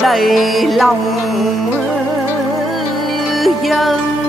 đầy lòng dân.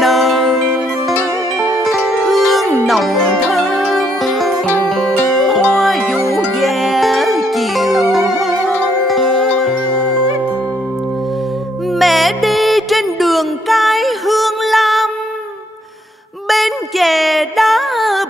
Nở hương nồng thơm, hoa vũ ve chiều mẹ đi trên đường cái hương lam, bên chè đá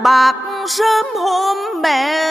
bạc sớm hôm mẹ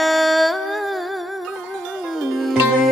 về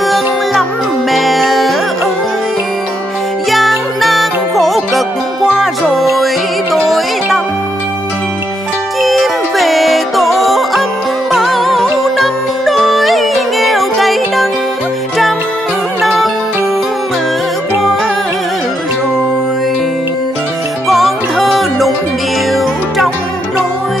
thơ trong nôi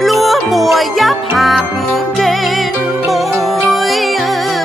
lúa mùa giáp hạt trên môi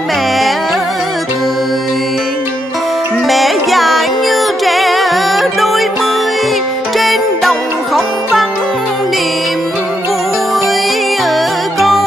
mẹ cười mẹ già như trẻ, đôi mươi trên đồng không vắng niềm vui. Câu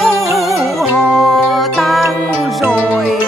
hò tan rồi,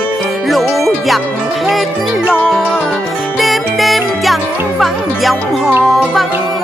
lũ giặc hết lo. Đêm đêm chẳng vắng, giọng hò vắng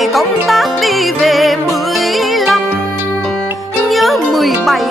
ngày công tác đi về mười lăm, nhớ mười bảy,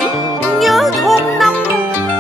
nhớ thôn năm,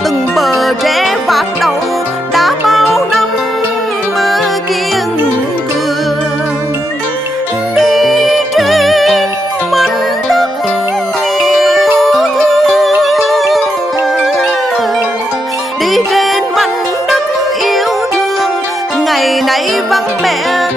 từng bờ rẽ vạt đầu đã bao năm kiên cường. Đi trên mảnh đất yêu thương, đi trên mảnh đất yêu thương, ngày nay vắng mẹ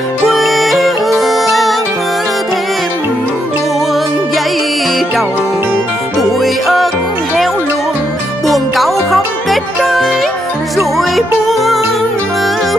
rồi buông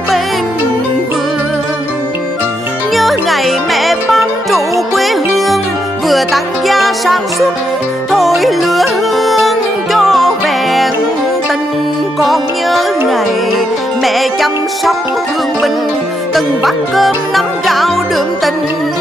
bên vườn. Nhớ ngày mẹ bám trụ quê hương, vừa tăng gia sản xuất, thôi lửa hương cho vẹn tình. Còn nhớ ngày mẹ chăm sóc thương binh, từng bát cơm nắm gạo đượm tình.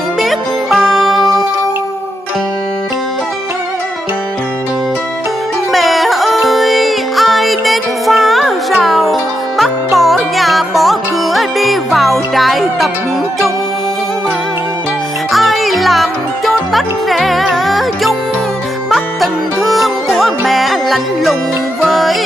Của mẹ lạnh lùng với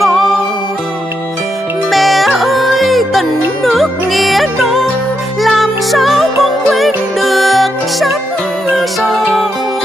con. Mẹ ơi, tình nước nghĩa non, làm sao con quên được sắc son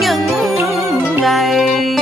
những ngày?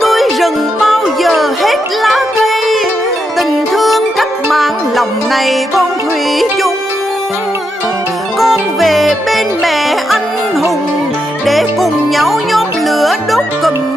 Núi rừng bao giờ hết lá cây, tình thương cách mạng lòng này con thủy chung con về bên mẹ anh hùng để cùng nhau nhóm lửa đốt cùm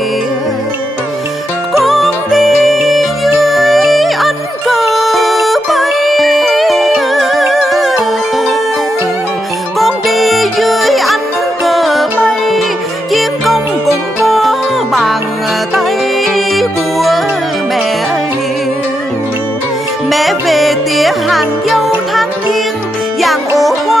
về tía hàng dâu tháng kiêng vàng ổ hoa